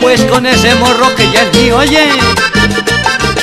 Pues con ese morro que ya es mío, oye.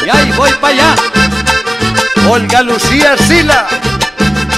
Y ahí voy para allá. Olga Lucía Sila.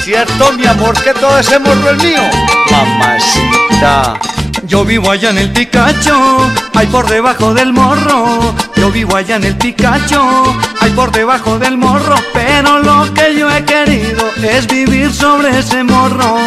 Cierto, mi amor, que todo ese morro es mío. Mamacita. Yo vivo allá en el Picacho, ahí por debajo del morro. Yo vivo allá en el Picacho, ahí por debajo del morro. Pero lo que yo he querido es vivir sobre ese morro.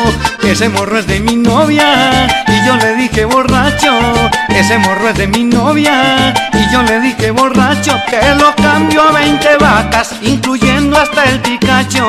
Ese morro es de mi novia y yo le dije borracho. Ese morro es de mi novia y yo le dije borracho que lo cambio a 20 vacas, incluyendo hasta el Picacho.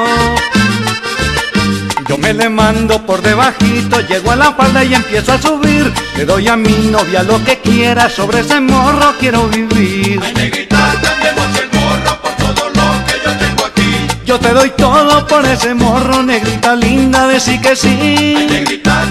Yo me le mando por debajito, llego a la falda y empiezo a subir. Le doy a mi novia lo que quiera, sobre ese morro quiero vivir. Ay, negrita, cambiemos el morro por todo lo que yo tengo aquí. Yo te doy todo por ese morro, negrita linda, decí que Ay, sí. negrita,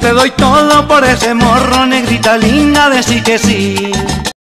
Te doy todo por ese morro, negrita linda, decí que sí.